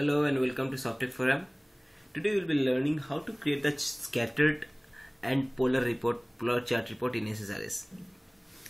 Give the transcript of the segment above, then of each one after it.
Hello and welcome to Softtech Forum. Today we'll be learning how to create the scattered and polar report, polar chart report in SSRS.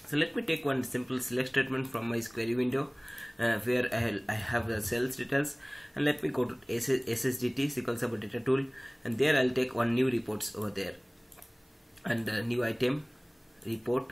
So let me take one simple select statement from my query window uh, where I, have the sales details and let me go to SS, SSDT SQL Server Data Tool and there I'll take one new reports over there and new item report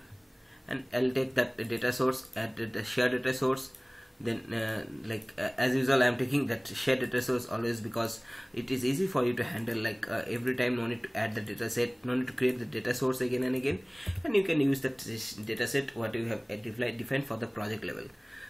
and I'll take that data source at the shared data source then uh, like uh, as usual i'm taking that shared data source always because it is easy for you to handle like uh, every time no need to add the data set no need to create the data source again and again. And you can use that data set what you have defined for the project level.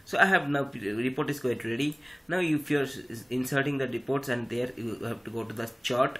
So i have now report is quite ready. Now if you're inserting the reports and there you have to go to the chart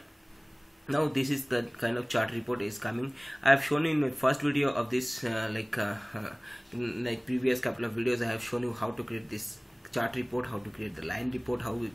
now this is the kind of chart report is coming. I have shown you in my first video of this uh, like uh, uh, like previous couple of videos i have shown you how to create this chart report how to create the line report how we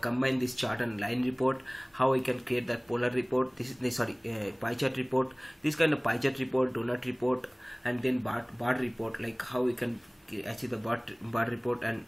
combine this chart and line report how we can create that polar report. This is sorry uh, pie chart report. This kind of pie chart report donut report and then bar, bar report like how we can achieve the bar, bar report and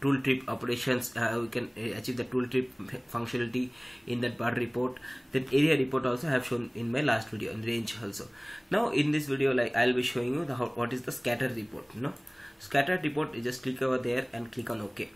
tooltip operations uh, we can uh, achieve the tooltip functionality in that bar report. Then area report also I have shown in my last video in range also. Now in this video like i'll be showing you the how, what is the scatter report you know. Scatter report you just click over there and click on ok.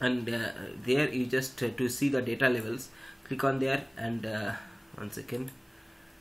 And uh, there you just uh, to see the data levels click on there and uh, one second.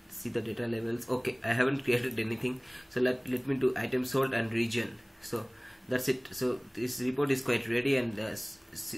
See the data levels. Okay i haven't created anything. So let let me do item sold and region. So that's it. So this report is quite ready and uh,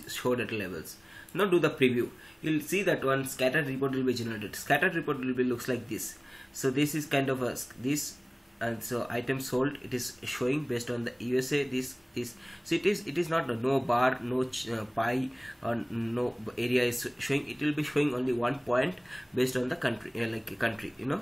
show data levels. Now do the preview. You'll see that one scattered report will be generated. Scattered report will be looks like this. So this is kind of a this and so item sold it is showing based on the USA this is so it is it is not no bar no uh, pie or no area is showing. It will be showing only one point based on the country uh, like country you know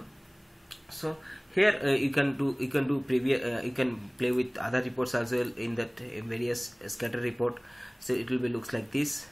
so here uh, you can do you can do previous uh, you can play with other reports as well in that uh, various scatter report. So it will be looks like this.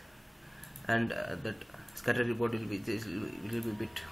And uh, that scatter report will be this a bit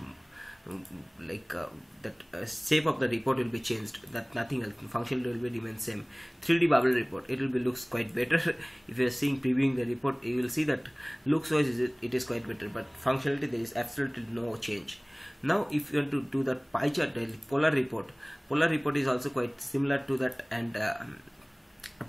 um, like uh, that uh, shape of the report will be changed. That nothing else. Function will be remain same. 3d bubble report it will be looks quite better. If you are seeing previewing the report you will see that looks wise it is quite better. But functionality there is absolutely no change. Now if you want to do that pie chart polar report. Polar report is also quite similar to that and uh,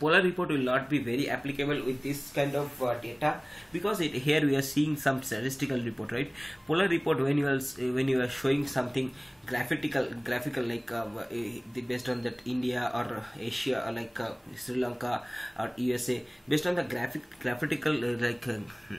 polar report will not be very applicable with this kind of uh, data because it, here we are seeing some statistical report right? Polar report when you are when you are showing something graphical graphical like uh, eh, based on that india or asia or like uh, sri lanka or usa based on the graphic graphical uh, like uh,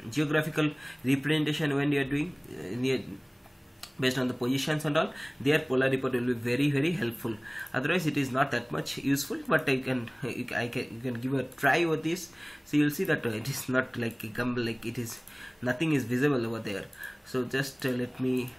geographical representation when you are doing uh, based on the positions and all their polar report will be very very helpful. Otherwise it is not that much useful but I can I can you can give a try with this. So you'll see that it is not like like it is nothing is visible over there. So just uh, let me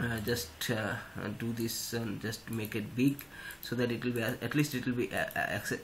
uh, just uh, do this and just make it big so that it will be at least it will be uh, uh, uh,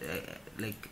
like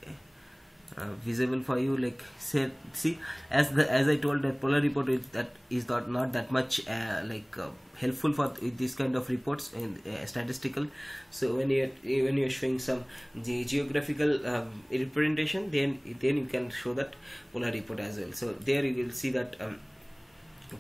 uh, visible for you like say see as the as i told that polar report is that is not not that much uh, like uh, helpful for this kind of reports in uh, statistical. So when you when you're showing some the geographical um, representation then then you can show that polar report as well. So there you will see that um,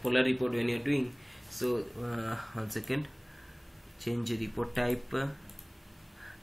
polar report when you're doing. So uh, one second. Change report type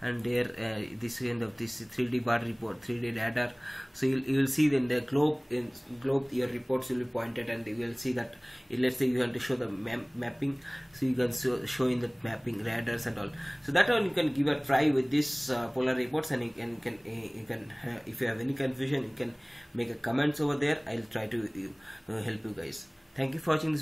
and there uh, this kind of this 3d bar report 3d radar. So you'll, you will see then the globe in globe your reports will be pointed and you will see that let's say you want to show the map mapping so you can show, show in the mapping radars and all. So that one you can give a try with this uh, polar reports and you can, you can, you can uh, if you have any confusion you can make a comments over there. I'll try to uh, help you guys. Thank you for watching this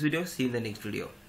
video. See you in the next video